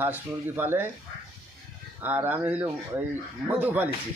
হাঁস মুরগি পালে আর আমি হইল এই মধু পালিছি।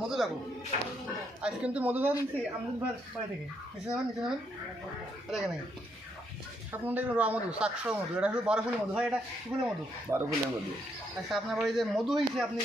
মধু লাগো। আজ কিন্তু মধু আমরুদ ভার পায়ে থেকে। নিচে নামেন নিচে নামেন। এটা এখানে। আপনার দেখবেন র মধু চাকশো মধু। এটা হলো বারো ফুলের মধু। ভাই এটা কি ফুলের মধু? বারো ফুলের মধু। আচ্ছা আপনার বাড়ি যে মধু হয়েছে আপনি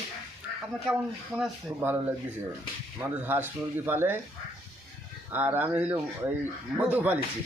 আপনার কেমন মনে হচ্ছে? খুব ভালো লাগতেছে। মানুষ হাঁস মুরগি পালে আর আমি হইল এই মধু পালিছি।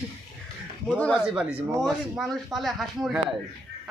মৌমাছি পালিছি মৌমাছি। মানুষ পালে হাঁস মুরগি? হ্যাঁ।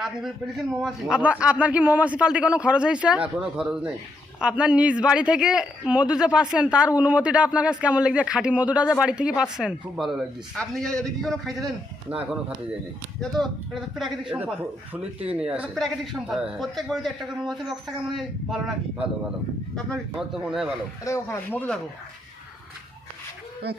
আপনি পেলেছেন মৌমাছি। আপনার আপনার কি মৌমাছি পালতে কোনো খরচ হয়েছে? না কোনো খরচ নেই। আপনার নিজ বাড়ি থেকে মধু যে পাচ্ছেন তার অনুমতিটা আপনার কাছে কেমন লাগছে? খাঁটি মধুটা যে বাড়ি থেকে পাচ্ছেন? খুব ভালো লাগছে। আপনি কি কোনো খাইতে দেন? না কোনো খাতে যায়নি এটা তো এটা তো প্রাকৃতিক সম্পদ। ফুলের থেকে নিয়ে আসে। প্রাকৃতিক সম্পদ। হ্যাঁ, হ্যাঁ। প্রত্যেক বাড়িতে একটা করে মৌমাছি বক্স থাকা মানে ভালো নাকি? ভালো ভালো। আপনার আমার তো মনে হয় ভালো। এটা ওখানে মধু দেখো।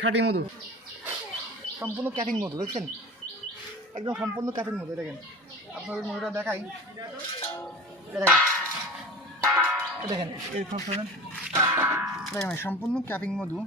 খাঁটি মধু। সম্পূর্ণ ক্যাটিং মধু দেখছেন? একদম সম্পূর্ণ ক্যাটিং মধু দেখেন। আপনাদের মধুটা দেখাই। দেখেন। দেখেন, এই খরচ দেখেন সম্পূর্ণ ক্যাপিং মধু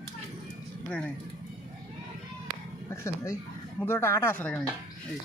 দেখেন। দেখছেন এই মধুর একটা আটা আছে, দেখেন। এই